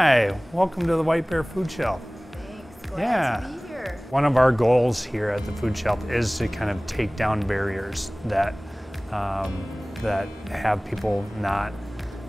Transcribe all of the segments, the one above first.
Hi, welcome to the White Bear Food Shelf. Thanks. Glad Yeah. to be here. One of our goals here at the Food Shelf is to kind of take down barriers that um, that have people not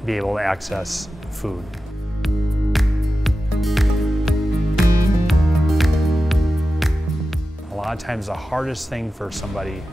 be able to access food. A lot of times the hardest thing for somebody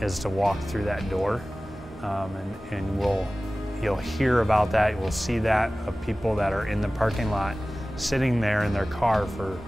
is to walk through that door um, and, and we'll, you'll hear about that, you'll see that of people that are in the parking lot sitting there in their car for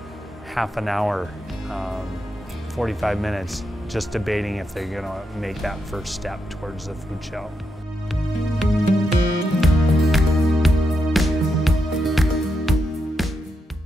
half an hour, um, 45 minutes, just debating if they're gonna make that first step towards the food shelf.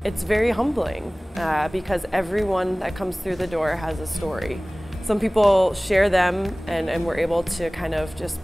It's very humbling uh, because everyone that comes through the door has a story. Some people share them and, and we're able to kind of just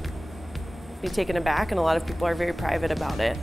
be taken aback and a lot of people are very private about it.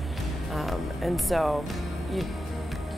Um, and so you,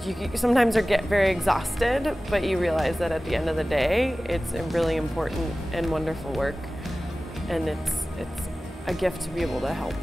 you sometimes are get very exhausted, but you realize that at the end of the day, it's a really important and wonderful work. And it's, it's a gift to be able to help.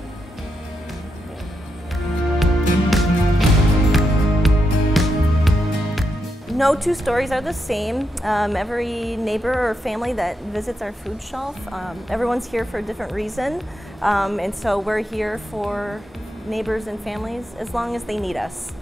No two stories are the same. Um, every neighbor or family that visits our food shelf, um, everyone's here for a different reason. Um, and so we're here for neighbors and families as long as they need us.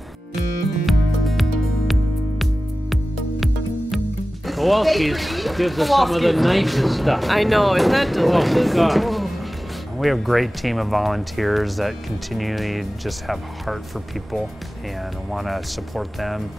Kowalski's gives us some of the nicest stuff. I know, isn't that delicious? Oh, God. We have a great team of volunteers that continually just have heart for people and want to support them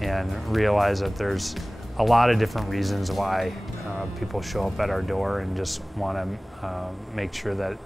and realize that there's a lot of different reasons why uh, people show up at our door and just want to uh, make sure that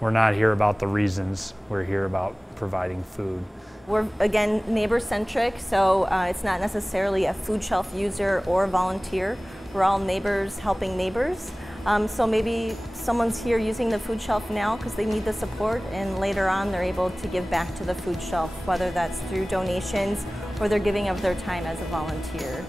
we're not here about the reasons, we're here about providing food. We're again neighbor centric, so uh, it's not necessarily a food shelf user or volunteer. We're all neighbors helping neighbors. Um, so maybe someone's here using the food shelf now because they need the support and later on they're able to give back to the food shelf, whether that's through donations or they're giving of their time as a volunteer.